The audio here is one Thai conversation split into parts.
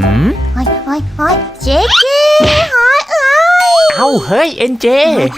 はいはいはい。チェッ เอ้าเฮ้ยเอ็นเจ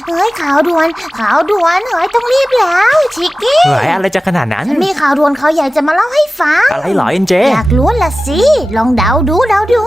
เฮ้ยข่าวด่วนข่าวด่วนเฮ้ยต้องรีบแล้วชิกกี้เฮ้ยอะไรจะขนาดนั้นฉันมีข่าวด่วนเขาวใหญ่จะมาเล่าให้ฟังอะไรเหรอเอ็นเจอยากรู้ละสิลองเดาดูเดาดู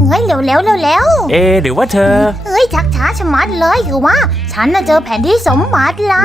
เฮ้ยเร็วเร็วเร็วเร็วเอะหรือว่าเธอเฮ้ยชักช้าชะมัดเลยคือว่า ฉันน่ะเจอแผนที่สมบัติละ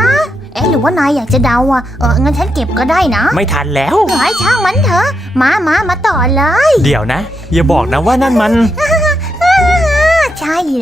เอ๊ะหรือว่านายอยากจะเดาอะเอองั้นฉันเก็บก็ได้นะ ไม่ทันแล้วเฮ้ยช่างมันเถอะมามามาต่อเลย เดี๋ยวนะ อย่าบอกนะว่านั่นมันใช่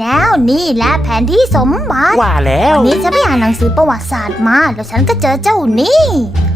แล้ว นี่แหละแผนที่สมบัติว่าแล้ววันนี้ฉันไปอ่านหนังสือประวัติศาสตร์มา แล้วฉันก็เจอเจ้านี่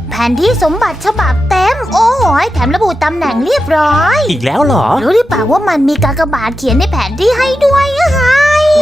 แผนที่สมบัติฉบับเต็ม โอ้โหยแถมระบุตำแหน่งเรียบร้อย อีกแล้วเหรอ รู้หรือเปล่าว่ามันมีกากบาทเขียนในแผนที่ให้ด้วยอะค่ะ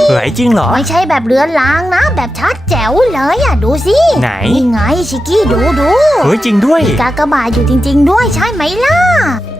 เฮ้ยจริงเหรอ ไม่ใช่แบบเรือนรางนะ แบบชัดแจ๋วเลยอะดูสิ ไหน นี่ไงชิกกี้ดูดูเฮ้ยจริงด้วย มีกากบาทอยู่จริง ๆ ด้วยใช่ไหมล่ะ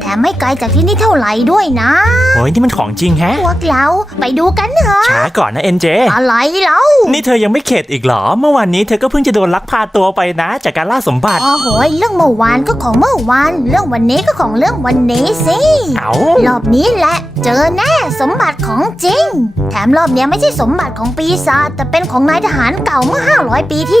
แถมไม่ไกลจากที่นี่เท่าไหร่ด้วยนะเฮ้ยนี่มันของจริงแฮะ พวกเราไปดูกันเถอะช้าก่อนนะเอ็นเจ อะไรแล้วนี่เธอยังไม่เข็ดอีกเหรอ เมื่อวานนี้เธอก็เพิ่งจะโดนลักพาตัวไปนะ จากการล่าสมบัติโอ้โหเรื่องเมื่อวานก็ของเมื่อวาน เรื่องวันนี้ก็ของเรื่องวันนี้สิเอารอบนี้แหละ เจอแน่สมบัติของจริง แถมรอบเนี้ยไม่ใช่สมบัติของปีศาจแต่เป็นของนายทหารเก่าเมื่อ 500 ปีที่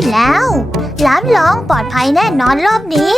แล้วรับรองปลอดภัยแน่นอนรอบนี้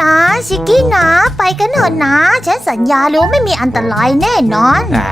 นะชิกกี้นะไปกันเถอะนะฉันสัญญาเลยว่าไม่มีอันตรายแน่นอน ไหน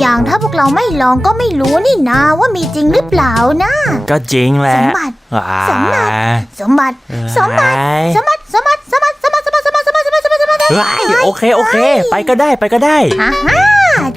อย่างถ้าพวกเราไม่ลองก็ไม่รู้นี่นาว่ามีจริงหรือเปล่านะก็จริงแหสละมบัติว้าสมบัติ สมบัติ สมบัติเฮ้ยสมบัติ สมบัติ สมบัติ สมบัติ สมบัติ สมบัติ สมบัติ สมบัติ สมบัติ สมบัติ เฮ้ยโอเคโอเค ไปก็ได้ไปก็ได้ฮ่าฮ่า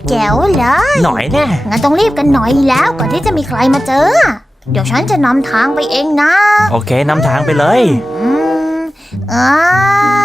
แจ๋วเลย หน่อยแน่งั้นต้องรีบกันหน่อยแล้วก่อนที่จะมีใครมาเจอ เดี๋ยวฉันจะนำทางไปเองนะ โอเคนำทางไปเลย อืมอ่าเ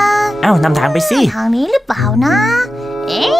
อ้านำทางไปสิ ทางนี้หรือเปล่านะ เอ๊ะ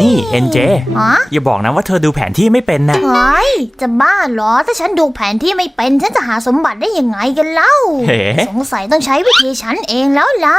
นี่เอ็นเจฮะอย่าบอกนะว่าเธอดูแผนที่ไม่เป็นนะ เฮ้ยจะบ้าเหรอ ถ้าฉันดูแผนที่ไม่เป็น ฉันจะหาสมบัติได้ยังไงกันเล่า เฮ้ สงสัยต้องใช้วิธีฉันเองแล้วล่ะ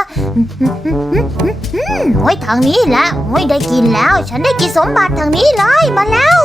โอ้ยทางนี้แหละโอ้ยได้กินแล้ว ฉันได้กินสมบัติทางนี้เลยมาแล้ว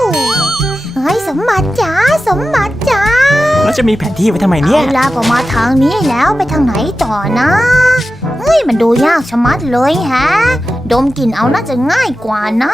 เฮ้ยสมบัติจ๋าสมบัติจ๋าแล้วจะมีแผนที่ไว้ทำไมเนี่ย เอาล่ะพอมาทางนี้แล้วไปทางไหนต่อนะ เฮ้ยมันดูยากชะมัดเลยแฮะ ดมกลิ่นเอาน่าจะง่ายกว่านะ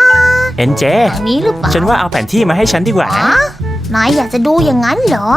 เอ็นเจ ทางนี้หรือเปล่าฉันว่าเอาแผนที่มาให้ฉันดีกว่าอ๋นะอ นายอยากจะดูอย่างนั้นเหรอ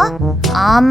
อืม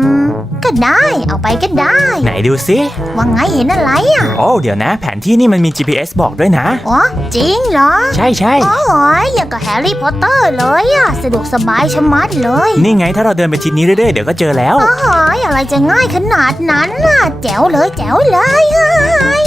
ก็ได้ เอาไปก็ได้ ไหนดูสิว่าไงเห็นอะไรอะ โอ้เดี๋ยวนะ แผนที่นี่มันมี GPS บอกด้วยนะ อ๋อ จริงเหรอ ใช่ใช่โอ้ยอย่างกับแฮร์รี่พอตเตอร์เลยอะสะดวกสบายชะมัดเลย นี่ไงถ้าเราเดินไปทิศนี้เรื่อยๆ เดี๋ยวก็เจอแล้ว โอ้ยอะไรจะง่ายขนาดนั้นน่ะ แจ๋วเลยแจ๋วเลยเฮ้ย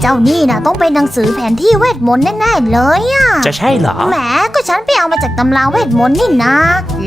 เจ้านี่นะต้องเป็นหนังสือแผนที่เวทมนต์แน่ๆเลยอะจะใช่เหรอ แหมก็ฉันไปเอามาจากตำราเวทมนต์นี่นะ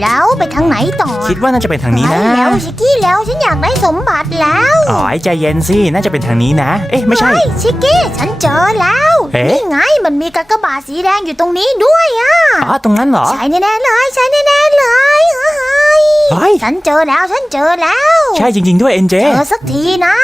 แล้วไปทางไหนต่อคิดว่าน่าจะเป็นทางนี้นะไปแล้วชิกกี้แล้วฉันอยากได้สมบัติแล้วอ๋อไอ้ใจเย็นสิน่าจะเป็นทางนี้นะ เอ๊ะไม่ใช่ เฮ้ยชิกกี้ฉันเจอแล้วเอ๊ะ นี่ไงมันมีกากบาทสีแดงอยู่ตรงนี้ด้วยอะอ๋อตรงนั้นเหรอ ใช่แน่ๆเลยใช่แน่ๆเลยเฮ้ยเฮ้ย ฉันเจอแล้วฉันเจอแล้ว ใช่จริง ๆ ด้วยเอ็นเจ เจอสักทีนะ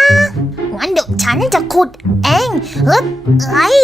งั้นเดี๋ยวฉันจะขุดเองเฮ้ยเอ้ย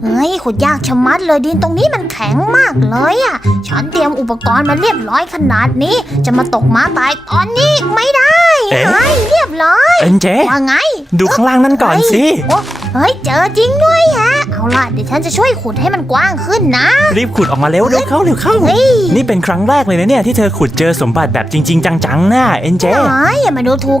เฮ้ยขุดยากชะมัดเลยดินตรงนี้มันแข็งมากเลยอะ ฉันเตรียมอุปกรณ์มาเรียบร้อยขนาดนี้ จะมาตกม้าตายตอนนี้ไม่ได้เอ๊ะ เฮ้ยเรียบร้อยเอ็นเจว่าไง ดูข้างล่างนั่นก่อนสิ โอ้ เฮ้ยเจอจริงด้วยฮะ เอาล่ะเดี๋ยวฉันจะช่วยขุดให้มันกว้างขึ้นนะ รีบขุดออกมาเร็วเร็วเข้าเร็วเข้า เฮ้ย นี่เป็นครั้งแรกเลยนะเนี่ยที่เธอขุดเจอสมบัติแบบจริง ๆ จังๆนะเอ็นเจ น้อยอย่ามาดูถูก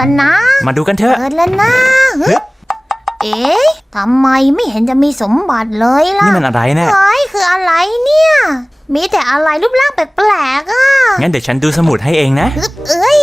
กันนะ มาดูกันเถอะ เปิดแล้วนะฮึบ เอ๊ะทำไมไม่เห็นจะมีสมบัติเลยล่ะนี่มันอะไรนะเฮ้ยคืออะไรเนี่ย มีแต่อะไรรูปร่างแปลกๆอะงั้นเดี๋ยวฉันดูสมุดให้เองนะ ฮึบเอ้ย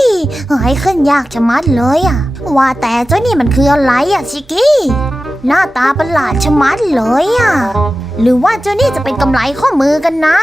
เฮ้ยขึ้นยากชะมัดเลยอะ ว่าแต่เจ้านี่มันคืออะไรอะชิกกี้ หน้าตาประหลาดชะมัดเลยอะ หรือว่าเจ้านี่จะเป็นกำไรข้อมือกันนะ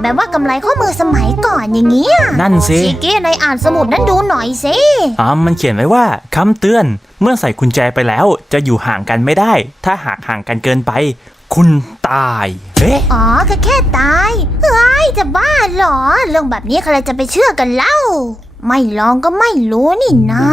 แบบว่ากำไรข้อมือสมัยก่อนอย่างนี้ยนั่นสิชิกกี้ในอ่านสมุดนั้นดูหน่อยสิ อ๋อมันเขียนไว้ว่าคำเตือน เมื่อใส่กุญแจไปแล้ว จะอยู่ห่างกันไม่ได้ ถ้าหากห่างกันเกินไป คุณตายเอ๊ะอ๋อก็แค่ตาย เฮ้ย จะบ้าเหรอเรื่องแบบนี้ใครจะไปเชื่อกันเล่า ไม่ลองก็ไม่รู้นี่นะ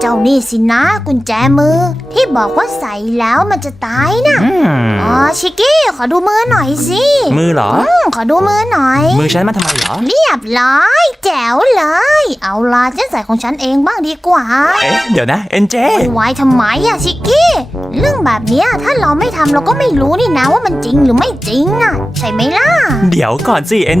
เจ้านี่สินะกุญแจมือ ที่บอกว่าใส่แล้วมันจะตายนะอืมอ๋อชิกกี้ขอดูมือหน่อยสิมือเหรอ อืมขอดูมือหน่อย มือฉันมาทำไมเหรอ เรียบร้อยแจ๋วเลย เอาล่ะฉันใส่ของฉันเองบ้างดีกว่าเอ๊ะ เดี๋ยวนะ เอ็นเจโวยวายทำไมอะชิกกี้ เรื่องแบบเนี้ยถ้าเราไม่ทำเราก็ไม่รู้นี่นะว่ามันจริงหรือไม่จริงอะใช่ไหมล่ะ เดี๋ยวก่อนสิ เอ็น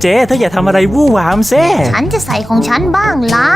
เจเธออย่าทำอะไรวู่วามเซ่ฉันจะใส่ของฉันบ้างละ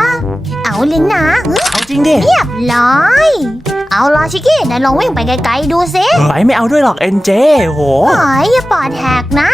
เอาเลยนะเอาจริงดิ เรียบร้อย เอาล่ะชิกกี้ไหนลองวิ่งไปไกลๆดูสิเฮ้ยไม่เอาด้วยหรอกเอ็นเจโหเฮ้ยอย่าปอดแหกนะ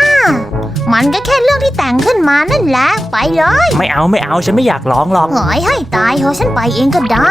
มันก็แค่เรื่องที่แต่งขึ้นมานั่นแหละ ไปเลยไม่เอาไม่เอาฉันไม่อยากร้องหรอกเฮ้ยให้ตายเถอะฉันไปเองก็ได้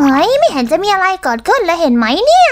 เฮ้ยไม่เห็นจะมีอะไรเกิดขึ้นเลยเห็นไหมเนี่ย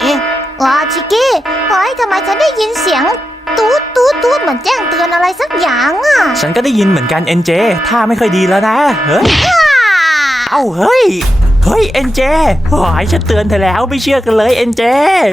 เอ๊ะว้าชิกกี้เฮ้ยทำไมฉันได้ยินเสียง ตูดตูดตูดเหมือนแจ้งเตือนอะไรสักอย่างอะฉันก็ได้ยินเหมือนกันเอ็นเจท่าไม่ค่อยดีแล้วนะเฮ้ยเอ้าเฮ้ยเฮ้ยเอ็นเจหายฉันเตือนเธอแล้วไม่เชื่อกันเลยเอ็นเจ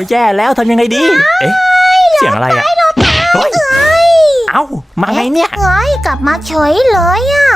แย่แล้วทำยังไงดี เอ๊ะเสียงอะไรอะเฮ้ยเอ้ามาไงเนี่ยเฮ้ยกลับมาเฉยเลยอะ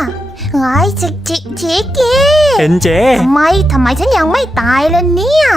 เฮ้ยชิกชิกชิกกี้เอ็นเจทำไมทำไมฉันยังไม่ตายล่ะเนี่ย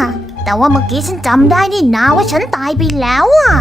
แต่ว่าเมื่อกี้ฉันจำได้นี่นะว่าฉันตายไปแล้วอะ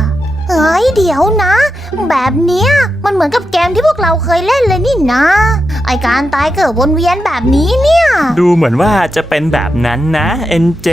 เฮ้ยเดี๋ยวนะ แบบเนี้ยมันเหมือนกับเกมที่พวกเราเคยเล่นเลยนี่นะ ไอการตายเกิดวนเวียนแบบนี้เนี่ยดูเหมือนว่าจะเป็นแบบนั้นนะเอ็นเจ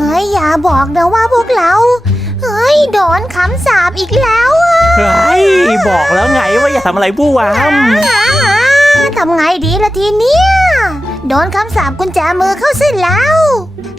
เฮ้ยอย่าบอกนะว่าพวกเราเฮ้ยโดนคำสาปอีกแล้วอะเฮ้ยบอกแล้วไงว่าอย่าทำอะไรบู้วามทำไงดีล่ะทีเนี้ย โดนคำสาปกุญแจมือเข้าเส้นแล้ว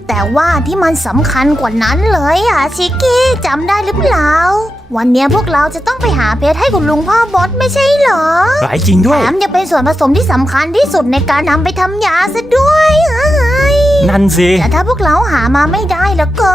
แต่ว่าที่มันสำคัญกว่านั้นเลยอะชิกกี้จำได้หรือเปล่า วันเนี้ยพวกเราจะต้องไปหาเพชรให้คุณลุงพ่อบดไม่ใช่เหรอหลายจริงแถด้วยมยังเป็นส่วนผสมที่สำคัญที่สุดในการนำไปทำยาซะด้วยเอ้ยนั่นสิแต่ถ้าพวกเราหามาไม่ได้แล้วก็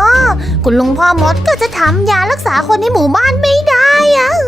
คุณลุงพ่อมดก็จะทำยารักษาคนในหมู่บ้านไม่ได้อะเอ้ย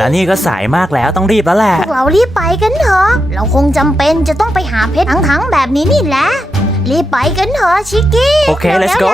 และนี่ก็สายมากแล้วต้องรีบแล้วแหละพวกเรารีบไปกันเถอะ เราคงจำเป็นจะต้องไปหาเพชรทั้งๆแบบนี้นี่แหละ รีบไปกันเถอะชิกกี้โอเค let's go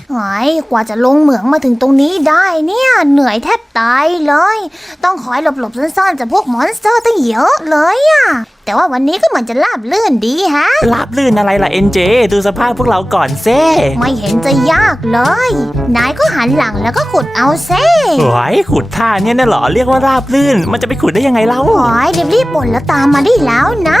หายกว่าจะลงเหมืองมาถึงตรงนี้ได้เนี่ย เหนื่อยแทบตายเลย ต้องคอยหลบๆซ่อนๆจากพวกมอนสเตอร์ตั้งเยอะเลยอะ แต่ว่าวันนี้ก็เหมือนจะราบลื่นดีฮะ ลาบลื่นอะไรล่ะเอ็นเจดูสภาพพวกเราก่อนเซ่ไม่เห็นจะยากเลย นายก็หันหลังแล้วก็ขุดเอาเซ่เฮ้ยขุดท่าเนี่ยน่ะเหรอเรียกว่าราบลื่น มันจะไปขุดได้ยังไงเล่าโอ้ยรีบๆบ่นแล้วตามมาได้แล้วนะ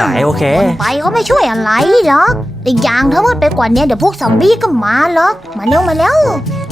หายโอเค บ่นไปก็ไม่ช่วยอะไรหรอกอีกอย่างถ้ามืดไปกว่านี้เดี๋ยวพวกซอมบี้ก็มาหรอก มาเร็วมาเร็ว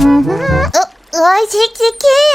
อือหือเออเอ้ยชิคชิคกี้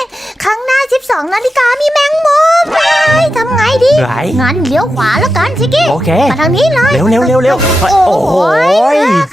ข้างหน้า 12 นาฬิกามีแมงมุมเฮ้ยทำไงดีไหนงั้นเลี้ยวขวาแล้วกันชิคกี้โอเค มาทางนี้เลยเร็วเร็วเร็วเร็วเฮ้ยโอ้โอ้โหโห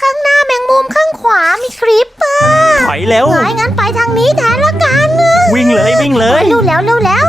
ข้างหน้าแมงมุมข้างขวามีคลิปเปอร์ถอยเร็วเฮ้ยงั้นไปทางนี้แทนละกัน วิ่งเลยวิ่งเลยเร็วแล้วเร็วแล้ว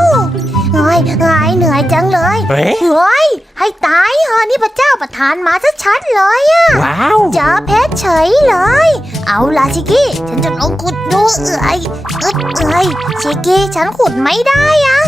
เฮ้ยเฮ้ยเหนื่อยจังเลยเฮ้ยเฮ้ยให้ตายเหอะนี่พระเจ้าประทานมาชัดๆเลยอะว้าวเจอเพชรเฉยเลย เอาล่ะชิกกี้ ฉันจะลองขุดดูเอ้ยอึ๊บเอ้ยชิกกี้ฉันขุดไม่ได้อะ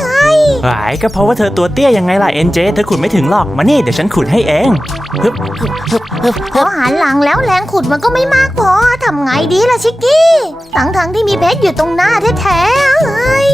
หายก็เพราะว่าเธอตัวเตี้ยยังไงล่ะเอ็นเจเธอขุดไม่ถึงหรอกมานี่เดี๋ยวฉันขุดให้เองฮึบฮึบฮึบฮึบพอหันหลังแล้วแรงขุดมันก็ไม่มากพอทำไงดีล่ะชิกกี้ทั้งๆที่มีเพชรอยู่ตรงหน้าแท้ๆอะเอ้ย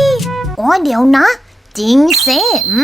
โอ้เดี๋ยวนะ จริงสิอื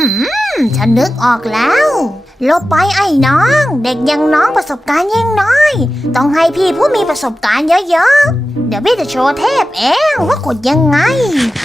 มฉันนึกออกแล้วหลบไปไอ้น้อง เด็กอยังน้องประสบการณ์ยังน้อย ต้องให้พี่ผู้มีประสบการณ์เยอะๆ เดี๋ยวพี่จะโชว์เทพเองว่าขุดยังไง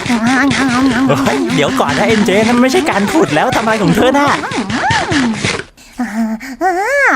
เฮ้ยเดี๋ยวก่อนนะเอ็นเจนั่นไม่ใช่การขุดแล้วทำอะไรของเธอน่ะอ่า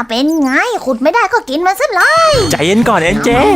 เป็นไงขุดไม่ได้ก็กินมันซะเลย ใจเย็นก่อนเอ็นเจต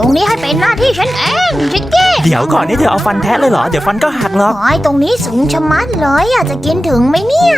รงนี้ให้เป็นหน้าที่ฉันเองชิกกี้เดี๋ยวก่อนนี่เธอเอาฟันแทะเลยเหรอ เดี๋ยวฟันก็หักหรอกโอ้ยตรงนี้สูงชะมัดเลยอะจะกินถึงไหมเนี่ย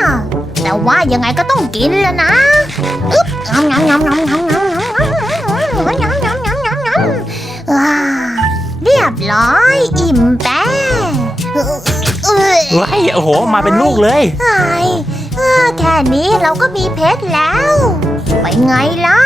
แต่ว่ายังไงก็ต้องกินแล้วนะอึ๊บงำงำงำงำงำงำงำงำงำงำงำงำงำอ่าเรียบร้อย อิ่มแป้เอ้ยเอ้ยเฮ้ยโอ้โห มาเป็นลูกเลย เอ้ยเอ้อแค่นี้เราก็มีเพชรแล้ว ไปไงล่ะ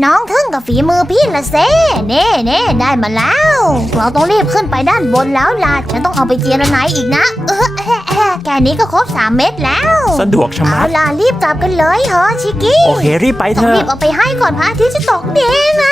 น้องทึ่งกับฝีมือพี่ละเซ่เน่เน่ได้มาแล้ว เราต้องรีบขึ้นไปด้านบนแล้วล่ะ ฉันต้องเอาไปเจียระไนอีกนะ เออแอะแอะแค่นี้ก็ครบสามเม็ดแล้ว สะดวกชะเอามัดล่ะรีบกลับกันเลยเหรอชิกกี้ โอเครีบไปเถต้องอะรีบเอาไปให้ก่อนพระอาทิตย์จะตกเด้ไง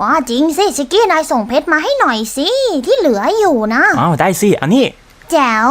อ๋อจริงสิชิกกี้นายส่งเพชรมาให้หน่อยสิ ที่เหลืออยู่นะ อ้าวได้สิอันนี้ แจ๋ว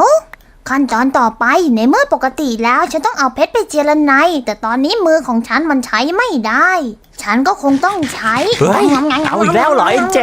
ขั้นตอนต่อไปในเมื่อปกติแล้วฉันต้องเอาเพชรไปเจรไนแต่ตอนนี้มือของฉันมันใช้ไม่ได้ ฉันก็คงต้องใช้เฮ้ยเอาอีกแล้วเหรอเอ็นเจ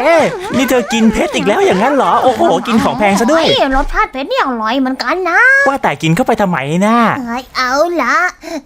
นี่เธอกินเพชรอีกแล้วอย่างนั้นเหรอ โอ้โห กินของแพงซะด้วยเฮ้รสชาติเพชรนี่อร่อยเหมือนกันนะ ว่าแต่กินเข้าไปทำไมน่ะเอ้ยเอาละ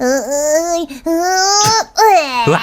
เออเอยเออเอ้ยไหว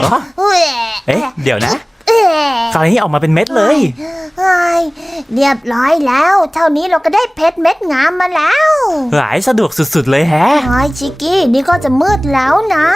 เหรอเอ้ยเอ๊ะเดี๋ยวนะเอ้ยคราวนี้ออกมาเป็นเม็ดเลยเอ้ยเรียบร้อยแล้ว เท่านี้เราก็ได้เพชรเม็ดงามมาแล้ว หลายสะดวกสุดๆเลยแฮะ เฮ้ยชิกกี้นี่ก็จะมืดแล้วนะ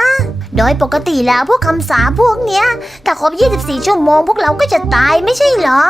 โดยปกติแล้วพวกคำสาปพวกเนี้ย ถ้าครบ 24 ชั่วโมงพวกเราก็จะตายไม่ใช่เหรอ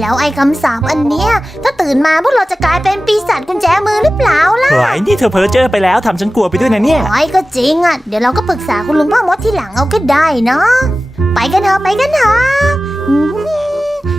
แล้วไอ้คำสาปอันเนี้ย ถ้าตื่นมาพวกเราจะกลายเป็นปีศาจกุญแจมือหรือเปล่าล่ะไหวนี่เธอเพ้อเจอไปแล้วทำฉันกลัวไปด้วยนะเนี่ยโอ้ยก็จริงอะ เดี๋ยวเราก็ปรึกษาคุณลุงพ่อมดที่หลังเอาก็ได้เนาะ ไปกันเถอะไปกันเถอะอืม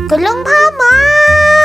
คุณลุงพ่อม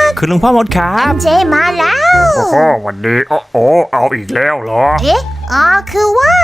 ดคุณลุงพ่อมดครัเอ็บ มเจมาแล้ว โอ้โหวันนี้โอ้โอ้เอาอีกแล้วเหรอเอ๊ะอ๋อคือว่า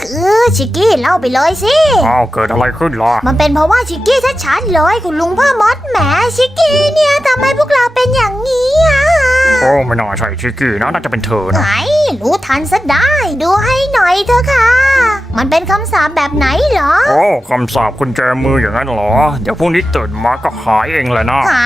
คือชิกกี้เล่าไปเลยสิ อ้าวเกิดอะไรขึ้นล่ะมันเป็นเพราะว่าชิกกี้ชัดๆเลยคุณลุงพ่อมดแหมชิกกี้เนี่ยทำให้พวกเราเป็นอย่างนี้อะ โอ้ไม่น่าใช่ชิกกี้นะน่าจะเป็นเธอไหนนะรู้ทันซะได้ ดูให้หน่อยเถอะค่ะ มันเป็นคำสาปแบบไหนเหรอโอ้คำสาปคุณแจมืออย่างนั้นเหรอ เดี๋ยวพรุ่งนี้ตื่นมาก็หายเองแหละนะหา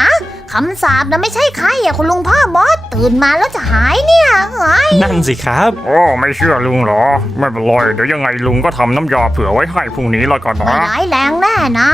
คำสาปนะไม่ใช่ใครอะคุณลุงพ่อมดตื่นมาแล้วจะหายเนี่ยหายนั่นสิครับ โอ้ไม่เชื่อลุงเหรอ ไม่เป็นไรเดี๋ยวยังไงลุงก็ทำน้ำยาเผื่อไว้ให้พรุ่งนี้แล้วกันไม่นะ ร้ายแรงแน่นะ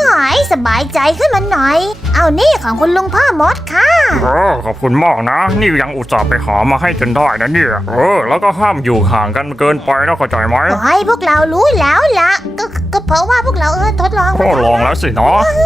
หายสบายใจขึ้นมาหน่อย เอานี่ของคุณลุงพ่อมดค่ะเออขอบคุณมากนะ นี่ยังอุตส่าห์ไปหามาให้จนได้นะเนี่ย เออ แล้วก็ห้ามอยู่ห่างกันเกินไปนะเข้าใจไหมโอ้ยพวกเรารู้แล้วละก็ก็เพราะว่าพวกเราเออทดลองก็ลองแล้วสิเนาะงั้น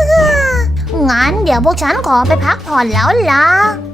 เดี๋ยวพวกฉันขอไปพักผ่อนแล้วล่ะ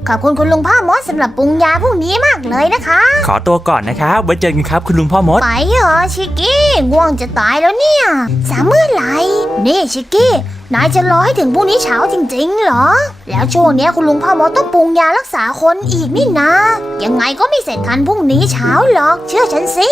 ขอบคุณคุณลุงพ่อมดสำหรับปรุงยาพวกนี้มากเลยนะคะ ขอตัวก่อนนะครับไว้เจอกันครับคุณลุงพ่อมด ไปเหรอชิกกี้ง่วงจะตายแล้วเนี่ย สามเมื่อไหร่นี่ชิกกี้ นายจะรอให้ถึงพรุ่งนี้เช้าจริงๆเหรอ แล้วช่วงเนี้ยคุณลุงพ่อมดต้องปรุงยารักษาคนอีกนี่นะ ยังไงก็ไม่เสร็จทันพรุ่งนี้เช้าหรอก เชื่อฉันสิ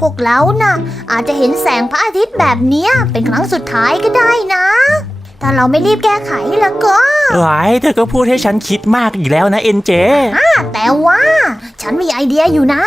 พวกเราน่ะ อาจจะเห็นแสงพระอาทิตย์แบบเนี้ยเป็นครั้งสุดท้ายก็ได้นะ ถ้าเราไม่รีบแก้ไขแล้วก็ไหวเธอก็พูดให้ฉันคิดมากอีกแล้วนะเอ็นเจแต่ว่า ฉันมีไอเดียอยู่นะ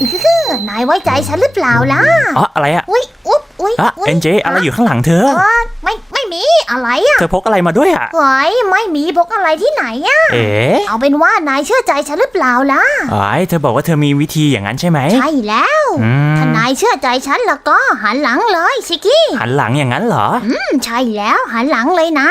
อื้อนายไว้ใจฉันหรือเปล่าล่ะ อ๋ออะไรอะอุ๊ยอุ๊บอุ๊ยอะอุ๊ยเอ็นเจ อะไรอยู่ข้างหลังเธอ เออไม่ไม่มีอะไรอะเธอพกอะไรมาด้วยอะเฮ้ยไม่มีพกอะไรที่ไหนอะ เอ๋เอาเป็นว่านายเชื่อใจฉันหรือเปล่าล่ะไอ้เธอบอกว่าเธอมีวิธีอย่างนั้นใช่ไหมใช่แล้วอืมถ้านายเชื่อใจฉันแล้วก็หันหลังเลยชิกกี้หันหลังอย่างนั้นเหรอ อืมใช่แล้วหันหลังเลยนะ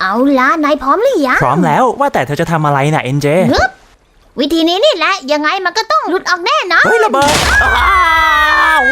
เอาละนายพร้อมหรือยังพร้อมแล้วว่าแต่เธอจะทำอะไรน่ะเอ็นเจวิธีนี้นี่แหละยังไงมันก็ต้องหลุดออกแน่นะเฮ้ยระเบิดอ้าว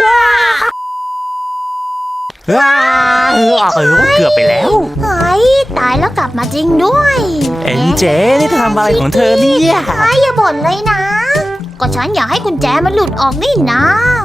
ว้าวว้าวเออเกือบไปแล้ว เฮ้ยตายแล้วกลับมาจริงด้วยเอ็นเจนี่เธอทำอะไรของเธอเนี่ยเฮ้ยอย่าบ่นเลยนะ ก็ฉันอยากให้กุญแจมันหลุดออกนี่นะ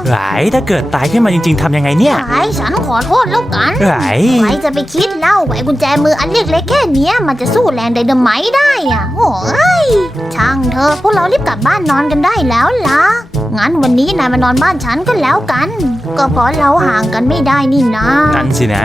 ไหนถ้าเกิดตายขึ้นมาจริง ๆทำยังไงเนี่ยไอ้ฉันขอโทษแล้วกันไหนใครจะไปคิดเล่าว่าไอ้กุญแจมืออันเล็กๆแค่เนี้ยมันจะสู้แรงไดนาไมต์ได้อะโอ้ยช่างเธอะพวกเรารีบกลับบ้านนอนกันได้แล้วล่ะ งั้นวันนี้นายมานอนบ้านฉันก็แล้วกัน ก็เพราะเราห่างกันไม่ได้นี่นะนั่นสินะ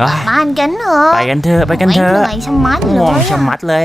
เอ้ยบ้านกันเถอะไปกันเถอะไปกันเถโยอะเหนื่อยชะมัดเลง่วงยชะมัดเลย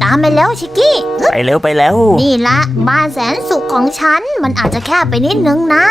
ตามไปแล้วชิกกี้ ไปเร็วไปแล้ว นี่ละบ้านแสนสุขของฉัน มันอาจจะแคบไปนิดนึงนะ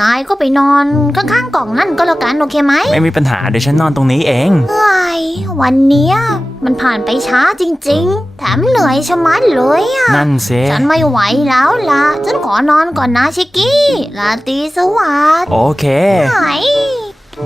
นายก็ไปนอนข้างๆกล่องนั่นก็แล้วกันโอเคไหมไม่มีปัญหาเดี๋ยวฉันนอนตรงนี้เอง เฮ้ยวันเนี้ยมันผ่านไปช้าจริง ๆ แถมเหนื่อยชะมัดเลยอะนั่นสิฉันไม่ไหวแล้วล่ะ ฉันขอนอนก่อนนะชิกกี้ลาตรีสวัสดิ์โอเค ไหน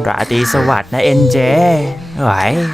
ราตรีสวัสดิ์นะเอ็นเจไหว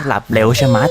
หลับเร็วชะมัด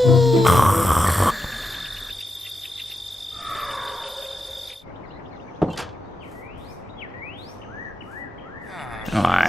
โอ้ย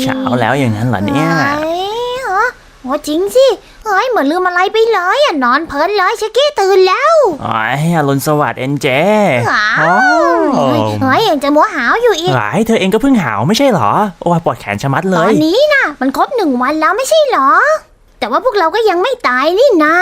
เช้าแล้วอย่างนั้นเหรอเนี่ยเฮ้ยเหรอโอ้จริงสิเฮ้ยเหมือนลืมอะไรไปเลยอะนอนเพลินเลยชิกกี้ตื่นแล้วโอ้ยอรุณสวัสดิ์เอ็นเจว้าโอ้เฮ้ยเฮ้ยยังจะมัวหาวอยู่อีกหลายเธอเองก็เพิ่งหาวไม่ใช่เหรอ โอ้ยปวดแขนชะมัดเลตอยนนี้นะมันครบหนึ่งวันแล้วไม่ใช่เหรอ แต่ว่าพวกเราก็ยังไม่ตายนี่นะ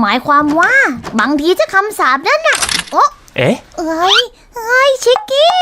หมายความว่าบางทีจะคำสาปนั้นน่ะเอ๊ะ เอ้ยเอ้ยชิกกี้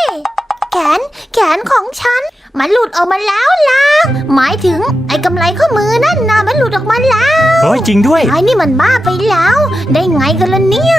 แขนแขนของฉัน มันหลุดออกมาแล้วล่ะ หมายถึงไอ้กำไรข้อมือนั่นนะมันหลุดออกมาแล้วเฮ้ยจริงด้วย ไอ้นี่มันบ้าไปแล้ว ได้ไงกันล่ะเนี่ย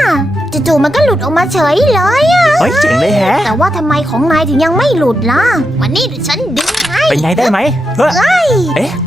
จู่ๆมันก็หลุดออกมาเฉยเลย เฮ้ยเจ๋งเลยแฮะ แต่ว่าทำไมของนายถึงยังไม่หลุดล่ะ มันนี่เดี๋ยวฉันดึงให้ เป็นไงได้ไหมเฮ้ยเอ๊ะ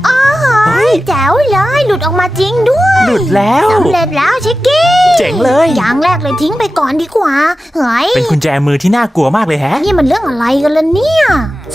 เฮ้ ยแจ๋วเลยหลุดออกมาจริงด้วยหลุดแล้วสำเร็จแล้วชิคกี้เจ๋งเลย อย่างแรกเลยทิ้งไปก่อนดีกว่าเฮ้ยเป็นกุญแจมือที่น่ากลัวมากเลยแฮะ นี่มันเรื่องอะไรกันล่ะเนี่ย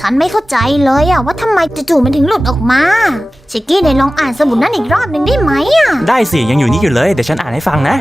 ฉันไม่เข้าใจเลยอะว่าทำไมจู่ๆมันถึงหลุดออกมาชิคกี้ไหนลองอ่านสมุดนั้นอีกรอบหนึ่งได้ไหมอะได้สิยังอยู่นี่อยู่เลยเดี๋ยวฉันอ่านให้ฟังนะ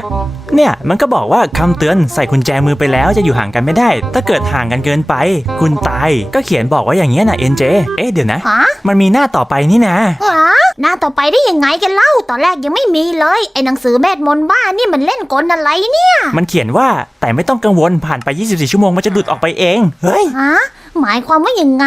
เนี่ยมันก็บอกว่าคำเตือนใส่กุญแจมือไปแล้วจะอยู่ห่างกันไม่ได้ ถ้าเกิดห่างกันเกินไป คุณตายก็เขียนบอกว่าอย่างเงี้ยนะเอ็นเจเอ๊ะเดี๋ยวนะ ฮะมันมีหน้าต่อไปนี่นะฮะ หน้าต่อไปได้ยังไงกันเล่า ตอนแรกยังไม่มีเลย ไอ้หนังสือแมดมนต์บ้านี่มันเล่นกลอะไรเนี่ย มันเขียนว่าแต่ไม่ต้องกังวลผ่านไป 24 ชั่วโมงมันจะหลุดออกไปเอง เฮ้ย ฮะ หมายความว่ายังไง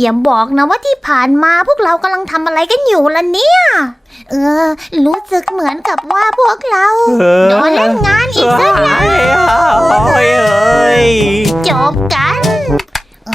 อย่าบอกนะว่าที่ผ่านมาพวกเรากำลังทำอะไรกันอยู่ล่ะเนี่ย เออ รู้สึกเหมือนกับว่าพวกเราโดนเล่นงานอีกซะแล้ว โอ้ยเอ้ย จบกัน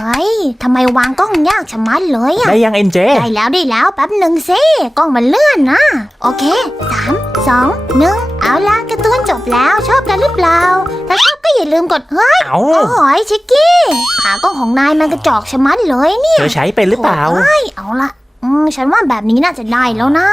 เอ้ยทำไมวางกล้องยากชะมัดเลยอะได้ยังเอ็นเจ ได้แล้วได้แล้วแป๊บหนึ่งสิกล้องมันเลื่อนนะ โอเคสามสองหนึ่งเอาล่ะการ์ตูนจบแล้วชอบกันหรือเปล่า ถ้าชอบก็อย่าลืมกดเฮ้ยเอาโอ้ยชิคกี้ขากล้องของนายมันกระจอกชะมัดเลยเนี่ยเธอใช้เป็นหรือเปล่า โอ้ยเอาละอืมฉันว่าแบบนี้น่าจะได้แล้วนะ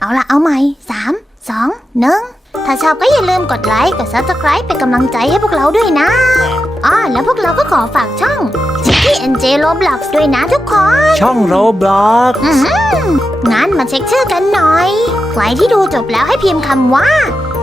เอาละเอาใหม่สามสองหนึ่ง ถ้าชอบก็อย่าลืมกดไลค์กด subscribe เป็นกำลังใจให้พวกเราด้วยนะอ๋อแล้วพวกเราก็ขอฝากช่อง Chicky NJ Roblox ด้วยนะทุกคน ช่องโรบล็อกอืมงั้นมาเช็คชื่อกันหน่อย ใครที่ดูจบแล้วให้พิมพ์คำว่า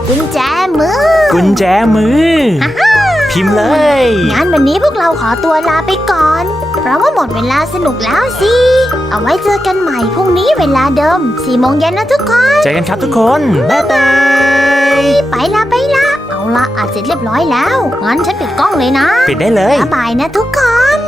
กุญแจมือ กุญแจมือพิมพ์เลย งั้นวันนี้พวกเราขอตัวลาไปก่อน เพราะว่าหมดเวลาสนุกแล้วสิ เอาไว้เจอกันใหม่พรุ่งนี้เวลาเดิม4โมงเย็นนะทุกคน เจอกันครับทุกคน บ๊ายบาย ไปละไปละเอาละอาจเสร็จเรียบร้อยแล้ว งั้นฉันปิดกล้องเลยนะปิดได้เลย บ๊ายบายนะทุกคน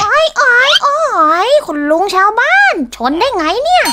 โอ้ยโอ้ยโอ้ยโอ้ยคุณลุงชาวบ้าน ชนได้ไงเนี่ย